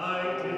I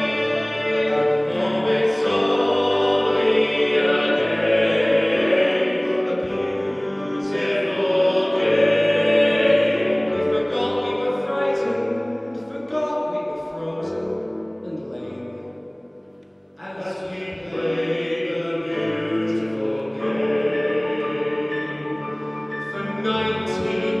mighty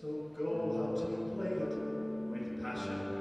So go out and play it with passion.